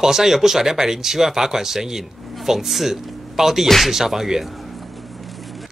宝山有不甩两百零七万罚款神隐，讽刺包弟也是消防员。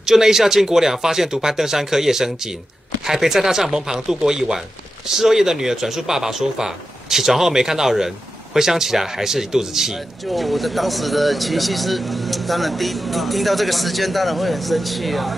就那一下，金国良发现独攀登山客叶生锦，还陪在他帐篷旁度过一晚。事后叶的女儿转述爸爸说法，起床后没看到人，回想起来还是一肚子气。就我的当时的情绪是，当然第听听到这个时间，当然会很生气啊。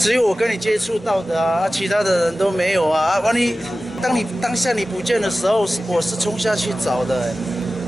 只有我跟你接触到的啊，其他的人都没有啊。啊，万一当你当下你不见的时候，我是冲下去找的。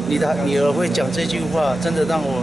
你的女儿会讲这句话，真的让我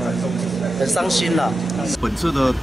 很伤心了。本次的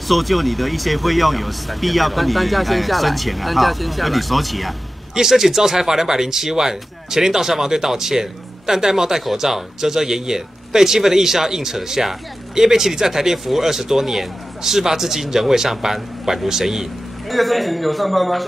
搜救你的一些费用有必要跟你申请啊，哈，跟你说起啊。一申请招财罚两百零七万，前令到消防队道歉，但戴帽戴口罩遮遮掩掩，被气愤的义消硬扯下。因被起底在台电服务二十多年，事发至今仍未上班，宛如神隐。叶申请有上班吗？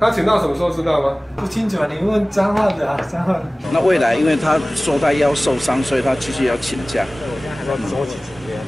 他请到什么时候知道吗？不清楚，你问张浩的啊，张浩。那未来，因为他说他腰受伤，所以他继续要请假。我现在还在收集几天？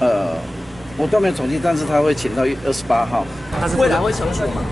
呃，我都没有统计，但是他会请到二十八号。他是未来会成熟吗？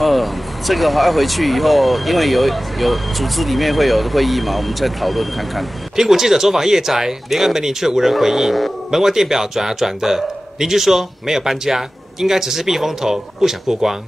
呃，这个还要回去以后，因为有有组织里面会有会议嘛，我们再讨论看看。苹果记者走访叶宅，连按门铃却无人回应，门外电表转啊转的，邻居说没有搬家，应该只是避风头，不想曝光。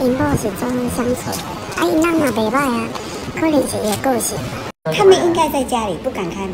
因某是总相处，啊，因囡也袂歹啊，可能是伊的个性。他们应该在家里，不敢开门，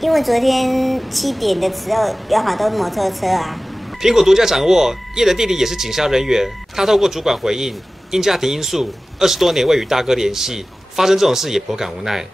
因为昨天七点的时候有好多摩托车啊。苹果独家掌握，叶的弟弟也是警校人员，他透过主管回应，因家庭因素，二十多年未与大哥联系，发生这种事也颇感无奈。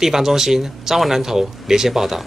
地方中心，彰化南投连线报道。